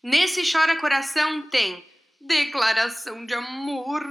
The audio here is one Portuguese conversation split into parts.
Nesse Chora Coração tem declaração de amor,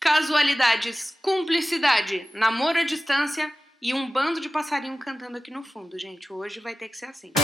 casualidades, cumplicidade, namoro à distância e um bando de passarinho cantando aqui no fundo, gente. Hoje vai ter que ser assim.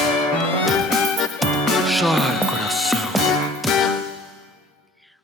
Chora, coração.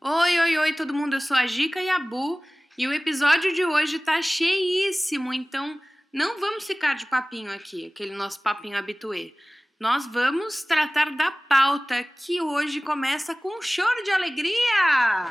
Oi, oi, oi, todo mundo. Eu sou a Gica e a Bu e o episódio de hoje tá cheíssimo, então não vamos ficar de papinho aqui, aquele nosso papinho habituê. Nós vamos tratar da pauta que hoje começa com um choro de alegria.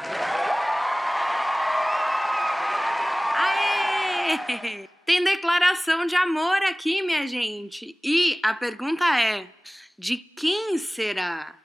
Aê! Tem declaração de amor aqui, minha gente. E a pergunta é: de quem será?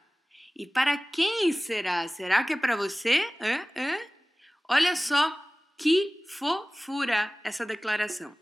E para quem será? Será que é para você? Hã? Hã? Olha só que fofura essa declaração.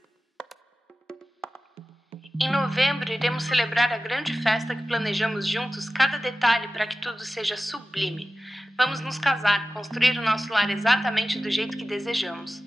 Em novembro, iremos celebrar a grande festa que planejamos juntos cada detalhe para que tudo seja sublime. Vamos nos casar, construir o nosso lar exatamente do jeito que desejamos.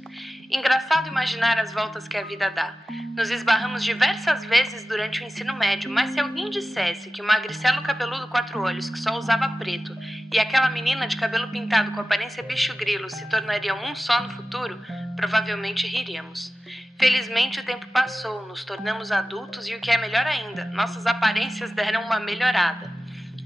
Engraçado imaginar as voltas que a vida dá. Nos esbarramos diversas vezes durante o ensino médio, mas se alguém dissesse que o magricelo cabeludo quatro olhos que só usava preto e aquela menina de cabelo pintado com aparência bicho grilo se tornariam um só no futuro, provavelmente riríamos. Felizmente o tempo passou, nos tornamos adultos e o que é melhor ainda, nossas aparências deram uma melhorada.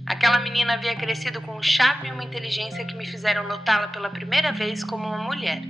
Aquela menina havia crescido com um charme e uma inteligência que me fizeram notá-la pela primeira vez como uma mulher.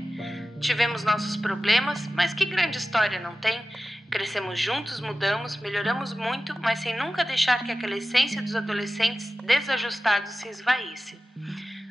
Tivemos nossos problemas, mas que grande história não tem? Crescemos juntos, mudamos, melhoramos muito, mas sem nunca deixar que aquela essência dos adolescentes desajustados se esvaísse.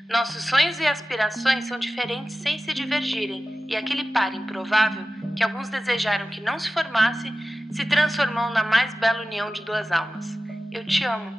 Nossos sonhos e aspirações são diferentes sem se divergirem, e aquele par improvável, que alguns desejaram que não se formasse, se transformou na mais bela união de duas almas. Eu te amo.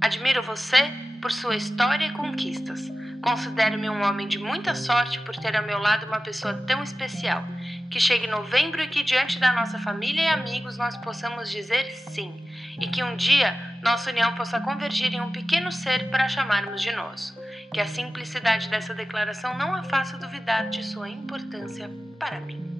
Admiro você por sua história e conquistas. Considero-me um homem de muita sorte por ter ao meu lado uma pessoa tão especial. Que chegue novembro e que, diante da nossa família e amigos, nós possamos dizer sim. E que um dia nossa união possa convergir em um pequeno ser para chamarmos de nosso. Que a simplicidade dessa declaração não a faça duvidar de sua importância para mim.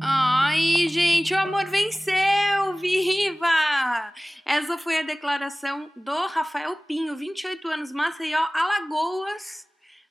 Ai, gente, o amor venceu! Viva! Essa foi a declaração do Rafael Pinho, 28 anos, Maceió, Alagoas,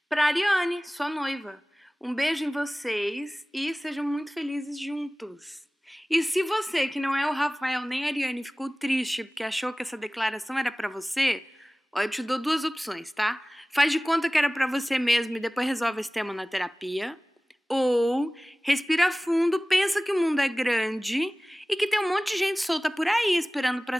para Ariane, sua noiva. Um beijo em vocês e sejam muito felizes juntos. E se você, que não é o Rafael nem a Ariane, ficou triste porque achou que essa declaração era para você, ó, eu te dou duas opções, tá? Faz de conta que era para você mesmo e depois resolve esse tema na terapia. Ou respira fundo, pensa que o mundo é grande e que tem um monte de gente solta por aí esperando para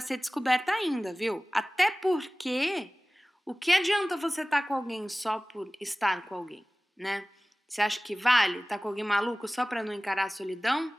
ser descoberta ainda, viu? Até porque o que adianta você estar tá com alguém só por estar com alguém, né? Você acha que vale estar tá com alguém maluco só para não encarar a solidão?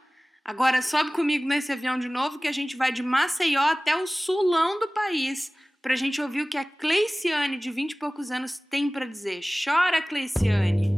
Agora sobe comigo nesse avião de novo que a gente vai de Maceió até o sulão do país pra gente ouvir o que a Cleiciane, de 20 e poucos anos, tem para dizer. Chora, Cleiciane!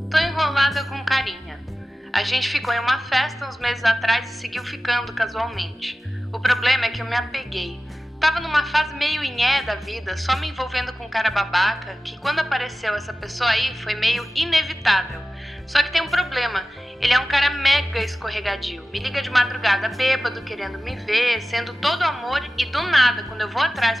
Tô enrolada com carinha. A gente ficou em uma festa uns meses atrás e seguiu ficando casualmente. O problema é que eu me apeguei. Tava numa fase meio inhé da vida, só me envolvendo com um cara babaca, que quando apareceu essa pessoa aí foi meio inevitável. Só que tem um problema. Ele é um cara mega escorregadio. Me liga de madrugada bêbado, querendo me ver, sendo todo amor e do nada, quando eu vou atrás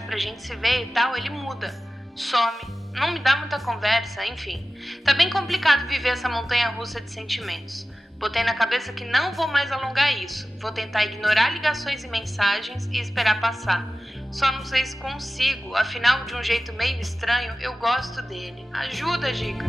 pra gente se ver e tal, ele muda. Some, não me dá muita conversa, enfim. Tá bem complicado viver essa montanha russa de sentimentos. Botei na cabeça que não vou mais alongar isso. Vou tentar ignorar ligações e mensagens e esperar passar. Só não sei se consigo, afinal, de um jeito meio estranho, eu gosto dele. Ajuda, Gica!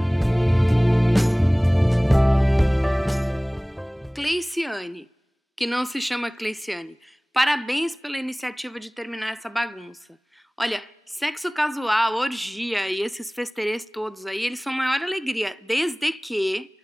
Cleiciane, que não se chama Cleiciane. Parabéns pela iniciativa de terminar essa bagunça. Olha, sexo casual, orgia e esses festerês todos aí, eles são maior alegria, desde que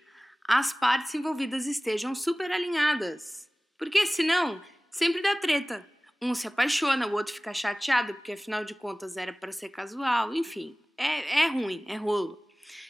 as partes envolvidas estejam super alinhadas. Porque senão, sempre dá treta. Um se apaixona, o outro fica chateado, porque afinal de contas era para ser casual, enfim. É, é ruim, é rolo.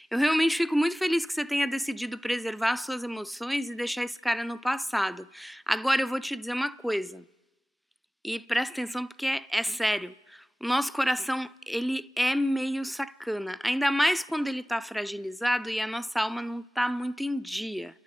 Eu realmente fico muito feliz que você tenha decidido preservar suas emoções e deixar esse cara no passado. Agora eu vou te dizer uma coisa. E presta atenção porque é, é sério. O nosso coração, ele é meio sacana, ainda mais quando ele está fragilizado e a nossa alma não está muito em dia.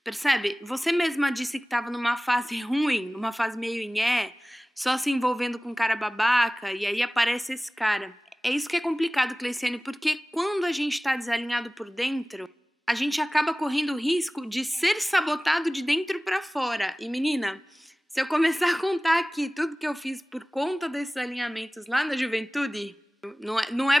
Percebe? Você mesma disse que estava numa fase ruim, numa fase meio inhé, só se envolvendo com um cara babaca, e aí aparece esse cara. É isso que é complicado, Cleiciane, porque quando a gente está desalinhado por dentro, a gente acaba correndo o risco de ser sabotado de dentro para fora. E menina, se eu começar a contar aqui tudo que eu fiz por conta desses alinhamentos lá na juventude, não é, não é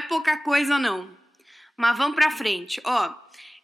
pouca coisa não. Mas vamos para frente. Ó,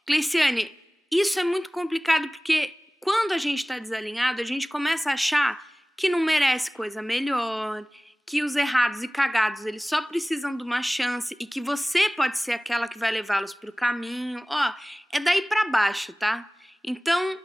Cleiciane, isso é muito complicado porque quando a gente está desalinhado, a gente começa a achar que não merece coisa melhor, que os errados e cagados eles só precisam de uma chance e que você pode ser aquela que vai levá-los para o caminho. Ó, é daí para baixo, tá? Então,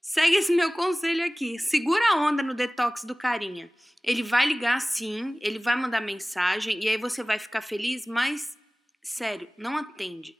segue esse meu conselho aqui. Segura a onda no detox do carinha. Ele vai ligar sim, ele vai mandar mensagem e aí você vai ficar feliz, mas sério, não atende.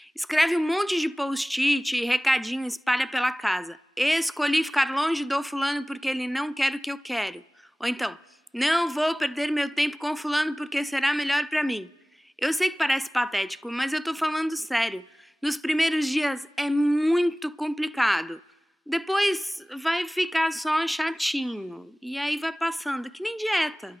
Escreve um monte de post-it e recadinho, espalha pela casa. Escolhi ficar longe do fulano porque ele não quer o que eu quero. Ou então, não vou perder meu tempo com fulano porque será melhor para mim. Eu sei que parece patético, mas eu tô falando sério. Nos primeiros dias é muito complicado. Depois vai ficar só chatinho. E aí vai passando, que nem dieta,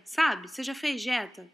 sabe? Você já fez dieta?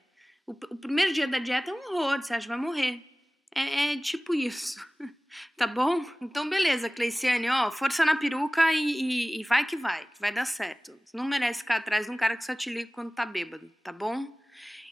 O, o primeiro dia da dieta é um horror, você acha que vai morrer. É, é tipo isso. tá bom? Então, beleza, Cleiciane, ó, força na peruca e, e, e, vai que vai, vai dar certo. Você não merece ficar atrás de um cara que só te liga quando tá bêbado, tá bom?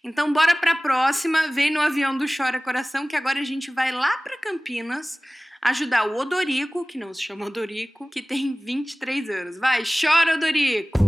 Então, bora pra próxima. Vem no avião do Chora Coração, que agora a gente vai lá pra Campinas ajudar o Odorico, que não se chama Odorico, que tem 23 anos. Vai, chora, Odorico!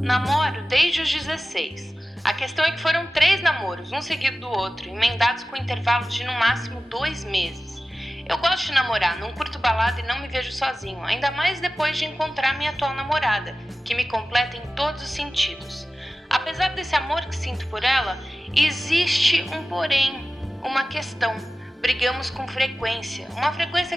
Namoro desde os 16. A questão é que foram três namoros, um seguido do outro, emendados com intervalos de no máximo dois meses. Eu gosto de namorar, não curto balada e não me vejo sozinho, ainda mais depois de encontrar minha atual namorada, que me completa em todos os sentidos. Apesar desse amor que sinto por ela, existe um porém, uma questão. Brigamos com frequência, uma frequência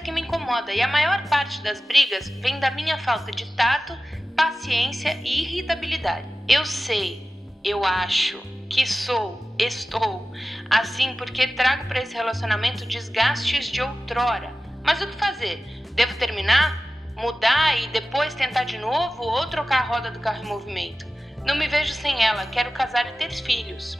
que me incomoda, e a maior parte das brigas vem da minha falta de tato, paciência e irritabilidade. Eu sei, eu acho que sou, estou assim porque trago para esse relacionamento desgastes de outrora. Mas o que fazer? Devo terminar? Mudar e depois tentar de novo ou trocar a roda do carro em movimento? Não me vejo sem ela, quero casar e ter filhos,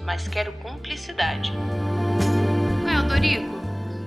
mas quero cumplicidade. Ué, Dorico,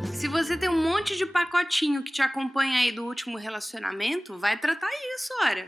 se você tem um monte de pacotinho que te acompanha aí do último relacionamento, vai tratar isso, olha.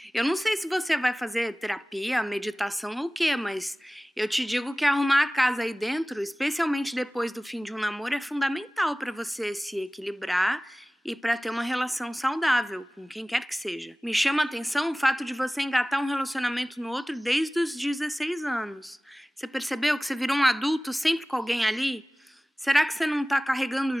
Eu não sei se você vai fazer terapia, meditação ou o quê, mas eu te digo que arrumar a casa aí dentro, especialmente depois do fim de um namoro, é fundamental para você se equilibrar e para ter uma relação saudável com quem quer que seja. Me chama a atenção o fato de você engatar um relacionamento no outro desde os 16 anos. Você percebeu que você virou um adulto sempre com alguém ali? Será que você não está carregando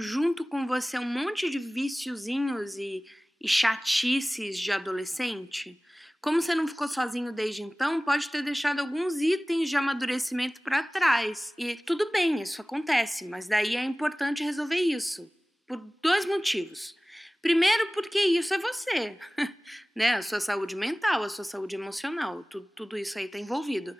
junto com você um monte de viciozinhos e, e chatices de adolescente? Como você não ficou sozinho desde então, pode ter deixado alguns itens de amadurecimento para trás. E tudo bem, isso acontece, mas daí é importante resolver isso por dois motivos. Primeiro, porque isso é você, né? A sua saúde mental, a sua saúde emocional, tudo, tudo isso aí tá envolvido.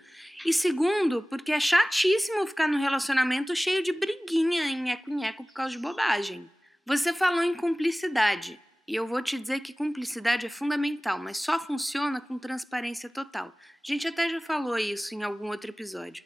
E segundo, porque é chatíssimo ficar num relacionamento cheio de briguinha em eco-nheco por causa de bobagem. Você falou em cumplicidade. E eu vou te dizer que cumplicidade é fundamental, mas só funciona com transparência total. A gente até já falou isso em algum outro episódio.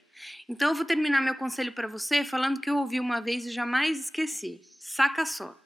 Então eu vou terminar meu conselho para você falando que eu ouvi uma vez e jamais esqueci. Saca só.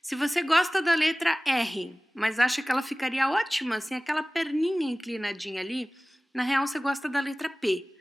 Se você gosta da letra R, mas acha que ela ficaria ótima sem aquela perninha inclinadinha ali, na real você gosta da letra P.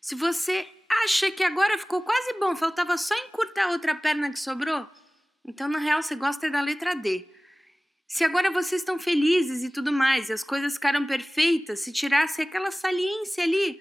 Se você acha que agora ficou quase bom, faltava só encurtar a outra perna que sobrou, então na real você gosta da letra D. Se agora vocês estão felizes e tudo mais, e as coisas ficaram perfeitas, se tirasse aquela saliência ali,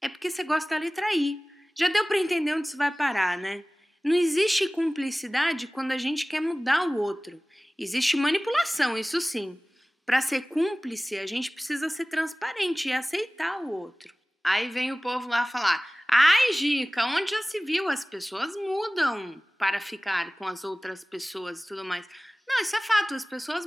é porque você gosta da letra I. Já deu para entender onde isso vai parar, né? Não existe cumplicidade quando a gente quer mudar o outro. Existe manipulação, isso sim. Para ser cúmplice, a gente precisa ser transparente e aceitar o outro. Aí vem o povo lá falar: Ai, Gica, onde já se viu? As pessoas mudam para ficar com as outras pessoas e tudo mais. Não, isso é fato, as pessoas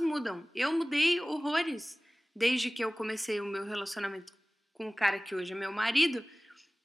mudam. Eu mudei horrores desde que eu comecei o meu relacionamento com o cara que hoje é meu marido,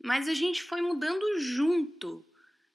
mas a gente foi mudando junto.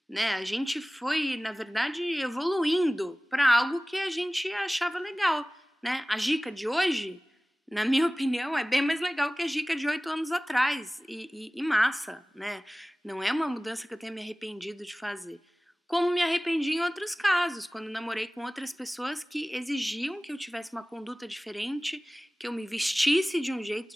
né? A gente foi, na verdade, evoluindo para algo que a gente achava legal, né? A dica de hoje, na minha opinião, é bem mais legal que a dica de oito anos atrás e, e, e massa, né? Não é uma mudança que eu tenha me arrependido de fazer como me arrependi em outros casos, quando namorei com outras pessoas que exigiam que eu tivesse uma conduta diferente, que eu me vestisse de um jeito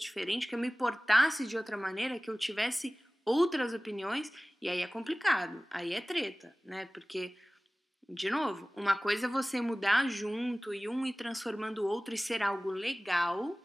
diferente, que eu me portasse de outra maneira, que eu tivesse outras opiniões, e aí é complicado, aí é treta, né? Porque, de novo, uma coisa é você mudar junto e um ir transformando o outro e ser algo legal,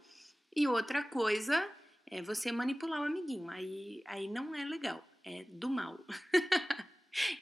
e outra coisa é você manipular o amiguinho, aí, aí não é legal, é do mal.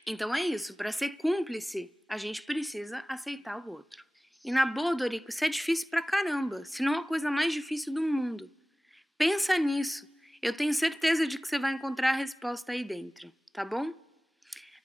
Então é isso, para ser cúmplice, a gente precisa aceitar o outro. E na boa, Dorico, isso é difícil pra caramba, se não a coisa mais difícil do mundo. Pensa nisso. Eu tenho certeza de que você vai encontrar a resposta aí dentro, tá bom?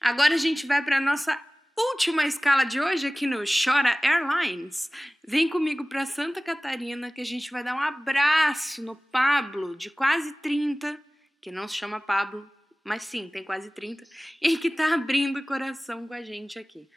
Agora a gente vai para nossa última escala de hoje aqui no Chora Airlines. Vem comigo para Santa Catarina que a gente vai dar um abraço no Pablo, de quase 30, que não se chama Pablo, mas sim, tem quase 30, e que tá abrindo o coração com a gente aqui.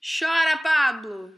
Chora, Pablo!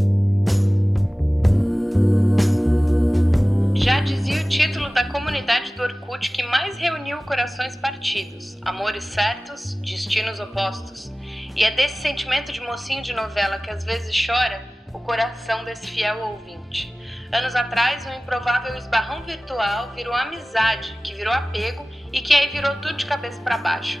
Já dizia o título da comunidade do Orkut que mais reuniu corações partidos, amores certos, destinos opostos. E é desse sentimento de mocinho de novela que às vezes chora o coração desse fiel ouvinte. Anos atrás, um improvável esbarrão virtual virou amizade, que virou apego e que aí virou tudo de cabeça para baixo,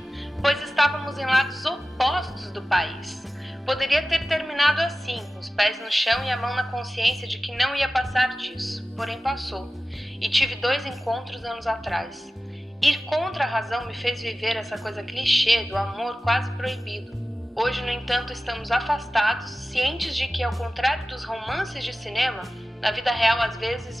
pois estávamos em lados opostos do país. Poderia ter terminado assim, os pés no chão e a mão na consciência de que não ia passar disso, porém passou. E tive dois encontros anos atrás. Ir contra a razão me fez viver essa coisa clichê do amor quase proibido. Hoje, no entanto, estamos afastados, cientes de que, ao contrário dos romances de cinema, na vida real, às vezes,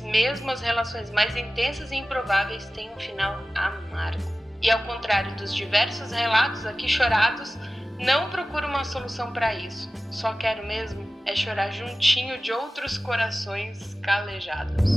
mesmo as relações mais intensas e improváveis têm um final amargo. E ao contrário dos diversos relatos aqui chorados, não procuro uma solução para isso. Só quero mesmo é chorar juntinho de outros corações calejados.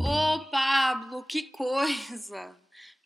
Ô, oh, Pablo, que coisa!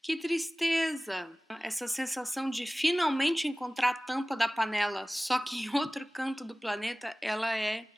Que tristeza! Essa sensação de finalmente encontrar a tampa da panela, só que em outro canto do planeta, ela é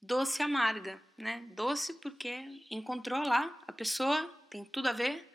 doce amarga, né? Doce porque encontrou lá a pessoa, tem tudo a ver,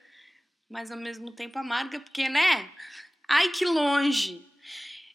mas ao mesmo tempo amarga porque, né? Ai que longe.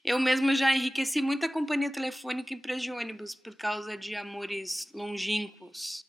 Eu mesmo já enriqueci muita companhia telefônica e empresa de ônibus por causa de amores longínquos.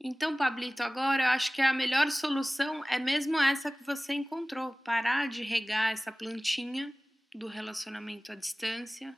Então, Pablito, agora eu acho que a melhor solução é mesmo essa que você encontrou: parar de regar essa plantinha do relacionamento à distância,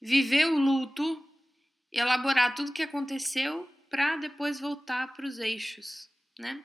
viver o luto elaborar tudo o que aconteceu para depois voltar para os eixos, né?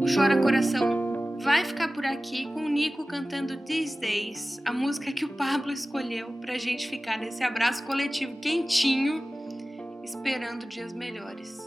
O Chora Coração vai ficar por aqui com o Nico cantando These Days, a música que o Pablo escolheu para a gente ficar nesse abraço coletivo quentinho, esperando dias melhores.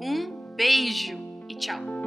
Um beijo e tchau!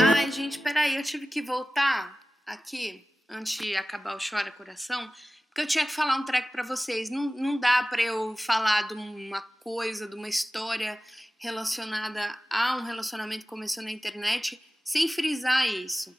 Ai, gente, peraí, eu tive que voltar aqui antes de acabar o Chora Coração, porque eu tinha que falar um treco para vocês. Não, não dá para eu falar de uma coisa, de uma história relacionada a um relacionamento que começou na internet sem frisar isso.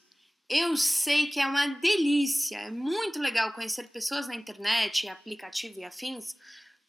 Eu sei que é uma delícia, é muito legal conhecer pessoas na internet, aplicativo e afins,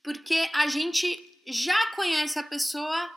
porque a gente já conhece a pessoa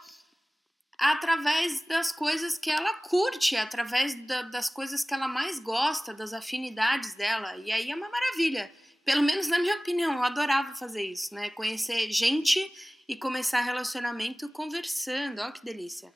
através das coisas que ela curte, através da, das coisas que ela mais gosta, das afinidades dela. E aí é uma maravilha. Pelo menos na minha opinião, eu adorava fazer isso, né? Conhecer gente e começar relacionamento conversando. Ó, que delícia.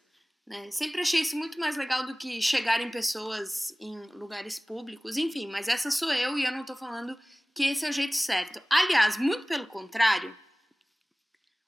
Né? Sempre achei isso muito mais legal do que chegar em pessoas em lugares públicos, enfim, mas essa sou eu e eu não tô falando que esse é o jeito certo. Aliás, muito pelo contrário,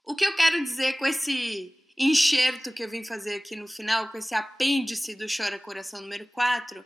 o que eu quero dizer com esse enxerto que eu vim fazer aqui no final, com esse apêndice do Chora Coração número 4,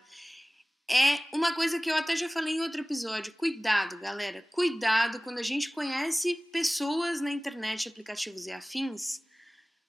é uma coisa que eu até já falei em outro episódio. Cuidado, galera. Cuidado quando a gente conhece pessoas na internet, aplicativos e afins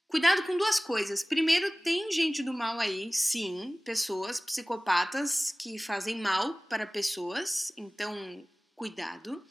Cuidado com duas coisas. Primeiro, tem gente do mal aí, sim, pessoas, psicopatas que fazem mal para pessoas, então cuidado.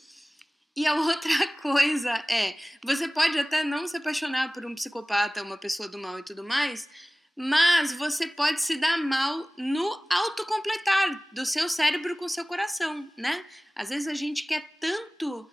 E a outra coisa é, você pode até não se apaixonar por um psicopata, uma pessoa do mal e tudo mais, mas você pode se dar mal no autocompletar do seu cérebro com seu coração, né? Às vezes a gente quer tanto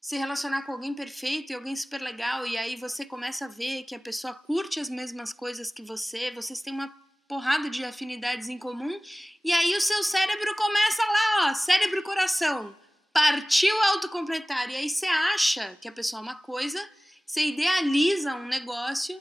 se relacionar com alguém perfeito e alguém super legal, e aí você começa a ver que a pessoa curte as mesmas coisas que você, vocês têm uma porrada de afinidades em comum, e aí o seu cérebro começa lá, ó, cérebro-coração, partiu autocompletar, e aí você acha que a pessoa é uma coisa, você idealiza um negócio,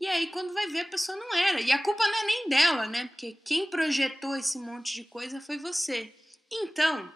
e aí quando vai ver a pessoa não era. E a culpa não é nem dela, né? Porque quem projetou esse monte de coisa foi você. Então,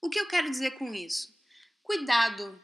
o que eu quero dizer com isso? Cuidado,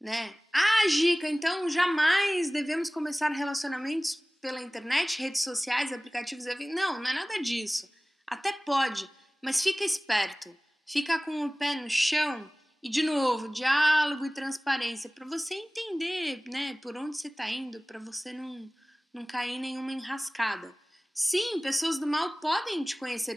né? Ah, Gica, então jamais devemos começar relacionamentos pela internet, redes sociais, aplicativos. Não, não é nada disso. Até pode, mas fica esperto. Fica com o pé no chão e, de novo, diálogo e transparência para você entender, né, por onde você está indo, para você não, não cair em nenhuma enrascada. Sim, pessoas do mal podem te conhecer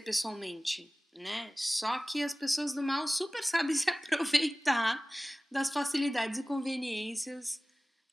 pessoalmente, né? Só que as pessoas do mal super sabem se aproveitar das facilidades e conveniências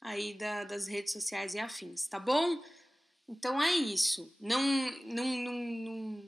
aí da, das redes sociais e afins, tá bom? Então é isso. Não, não, não, não,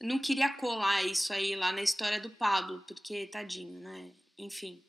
não queria colar isso aí lá na história do Pablo, porque tadinho, né? Enfim,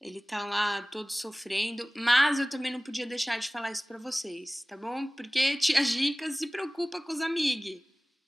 ele tá lá todo sofrendo, mas eu também não podia deixar de falar isso para vocês, tá bom? Porque tia Gica se preocupa com os amigos,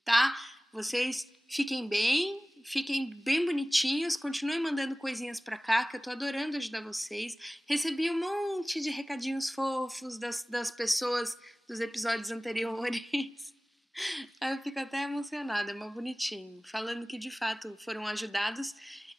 tá? Vocês Fiquem bem, fiquem bem bonitinhos, continuem mandando coisinhas pra cá, que eu tô adorando ajudar vocês. Recebi um monte de recadinhos fofos das, das pessoas dos episódios anteriores. Aí eu fico até emocionada, é mó bonitinho, falando que de fato foram ajudados.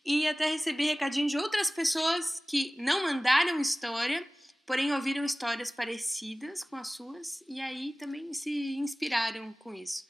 E até recebi recadinho de outras pessoas que não mandaram história, porém ouviram histórias parecidas com as suas e aí também se inspiraram com isso.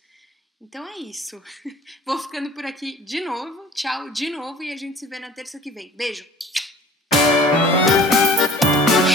Então é isso. Vou ficando por aqui de novo. Tchau de novo e a gente se vê na terça que vem. Beijo.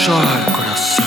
Chora.